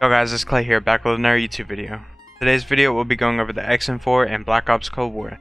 Yo guys, it's Klay here, back with another YouTube video. Today's video we'll be going over the XM4 and Black Ops Cold War.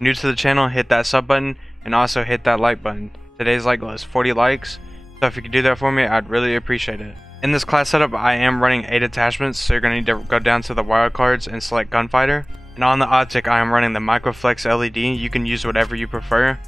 New to the channel, hit that sub button and also hit that like button. Today's like goal is 40 likes, so if you could do that for me, I'd really appreciate it. In this class setup, I am running 8 attachments, so you're going to need to go down to the wildcards and select Gunfighter. And on the optic, I am running the Microflex LED, you can use whatever you prefer.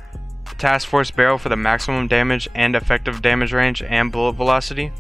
The Task Force Barrel for the maximum damage and effective damage range and bullet velocity.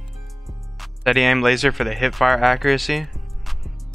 Steady aim laser for the hip fire accuracy.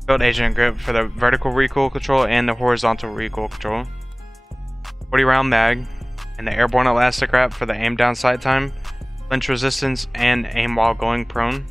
Field agent grip for the vertical recoil control and the horizontal recoil control. 40 round mag and the airborne elastic wrap for the aim down sight time, flinch resistance, and aim while going prone.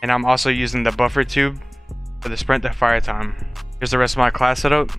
And I'm also using the buffer tube for the sprint to fire time. Here's the rest of my class setup.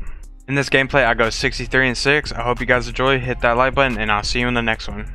In this gameplay I go 63 and 6. I hope you guys enjoy. Hit that like button and I'll see you in the next one.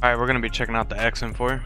Alright, we're gonna be checking out the XM4.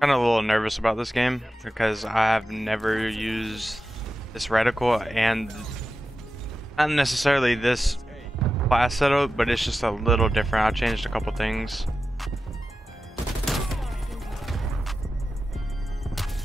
kind of a little nervous about this game because I have never used this reticle and not necessarily this class setup, but it's just a little different. I changed a couple things.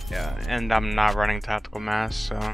Yeah, and I'm not running tactical mask, so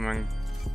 coming.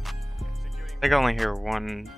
I think I only hear one.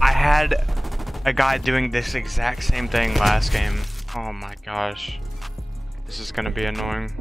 I had a guy doing this exact same thing last game. Oh my gosh. This is gonna be annoying.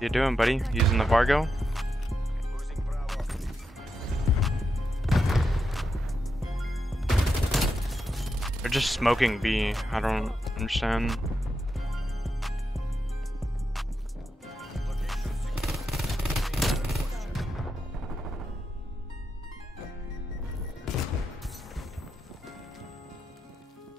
you doing, buddy? Using the Vargo? Just smoking B. I don't understand.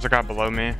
There's a guy below me.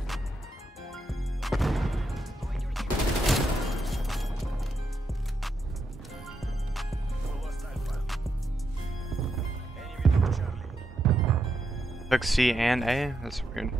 Took C and A? That's weird.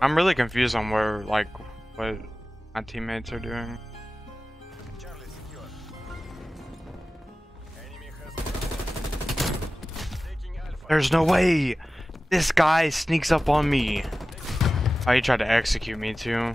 I'm really confused on where, like, what my teammates are doing. There's no way! This guy sneaks up on me. Oh, he tried to execute me too.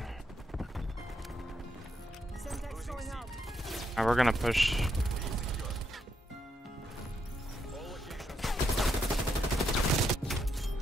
We're gonna push.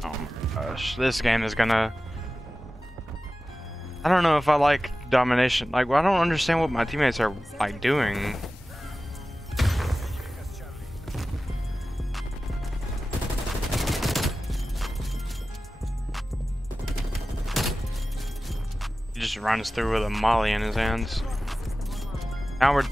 Oh my gosh, this game is gonna... I don't know if I like domination. Like, I don't understand what my teammates are, like, doing. Just runs through with a molly in his hands. Now we're...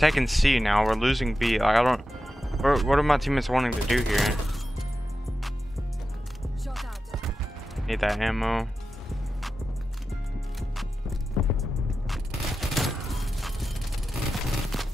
Taking C now, we're losing B. Like, I don't... What, what are my teammates wanting to do here? Need that ammo.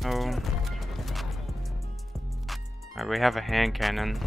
Oh. Alright, we have a hand cannon.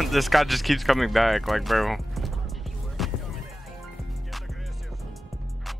this guy just keeps coming back, like, bro.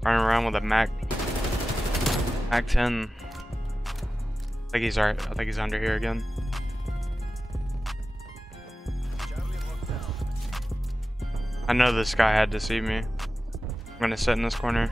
Running around with a Mac, Mac 10. I think he's right. I think he's under here again. I know this guy had to see me. I'm gonna sit in this corner.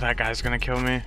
That guy's gonna kill me.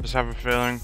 Just have a feeling.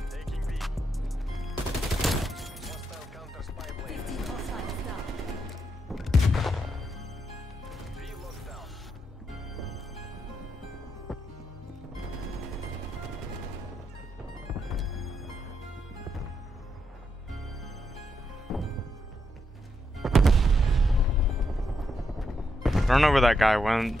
I don't know where that guy went.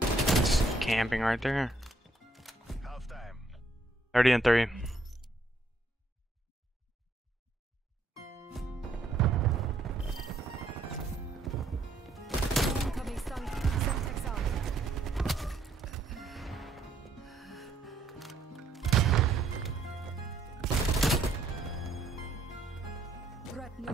Just camping right there. Half time. 30 and 3.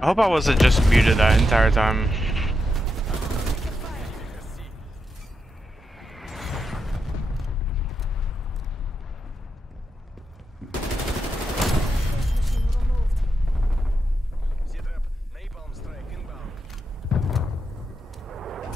I hope I wasn't just muted that entire time.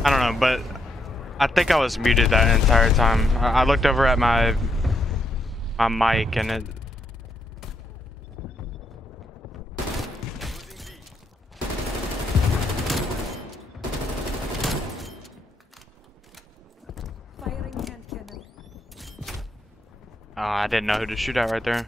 I don't know, but I think I was muted that entire time. I, I looked over at my my mic and it. Losing B. Firing hand cannon. Oh, I didn't know who to shoot at right there.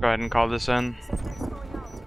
Go ahead and call this in.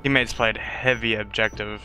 Teammates played heavy objective.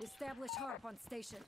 Establish harp on station.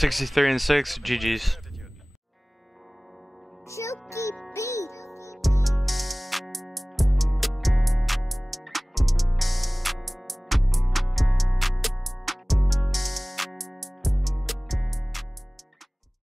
63 and 6, GG's.